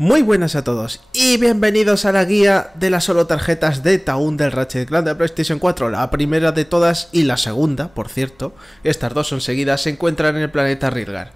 Muy buenas a todos y bienvenidos a la guía de las solo tarjetas de Taun del Ratchet Clank de PlayStation 4, la primera de todas y la segunda, por cierto, estas dos son seguidas, se encuentran en el planeta Rilgar.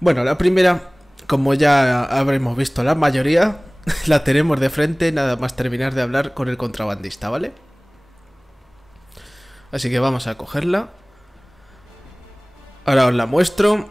Bueno, la primera, como ya habremos visto la mayoría, la tenemos de frente, nada más terminar de hablar con el contrabandista, ¿vale? Así que vamos a cogerla. Ahora os la muestro,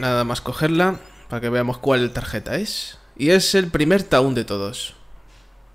nada más cogerla, para que veamos cuál tarjeta es. Y es el primer Taun de todos.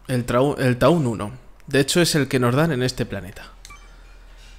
El, el Taun 1. De hecho es el que nos dan en este planeta.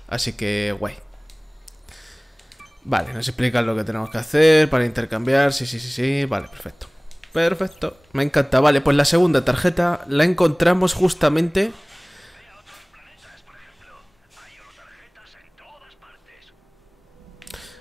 Así que guay. Vale, nos explican lo que tenemos que hacer para intercambiar. Sí, sí, sí, sí. Vale, perfecto. Perfecto. Me encanta. Vale, pues la segunda tarjeta la encontramos justamente...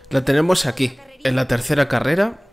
La tenemos aquí, en la tercera carrera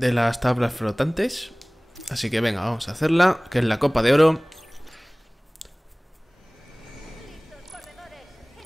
de las tablas flotantes. Así que venga, vamos a hacerla, que es la copa de oro.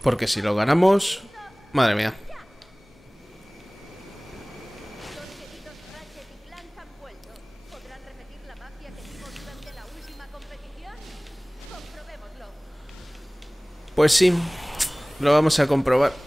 Porque si lo ganamos... Madre mía. Pues sí, lo vamos a comprobar.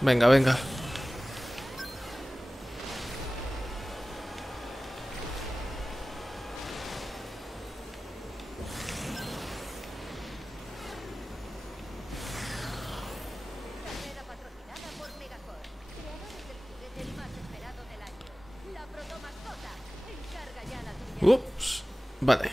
Venga, venga. Ups. Vale.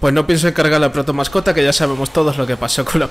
Pues no pienso encargar la proto mascota, que ya sabemos todos lo que pasó con la,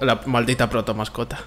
la maldita proto mascota.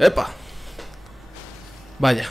¡Epa! Vaya.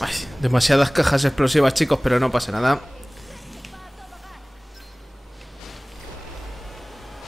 Ay, demasiadas cajas explosivas, chicos, pero no pasa nada.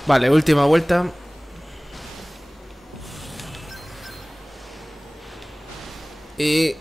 Vale, última vuelta. Y...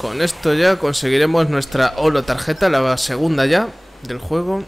Con esto ya conseguiremos nuestra holo tarjeta, la segunda ya del juego.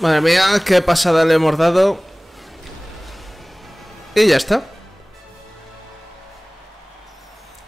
Madre mía, qué pasada le hemos dado. Y ya está.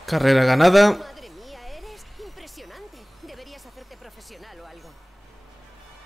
Carrera ganada. Madre mía, eres impresionante. Deberías hacerte profesional o algo.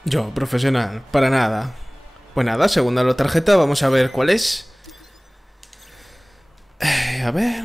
Yo, profesional, para nada. Pues nada, segunda la tarjeta, vamos a ver cuál es. Eh, a ver,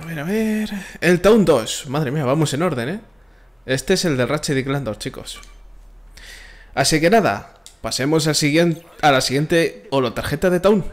a ver, a ver. El Town 2. Madre mía, vamos en orden, ¿eh? Este es el de Ratchet y Clank 2, chicos. Así que nada, Pasemos a la siguiente holotarjeta de Town.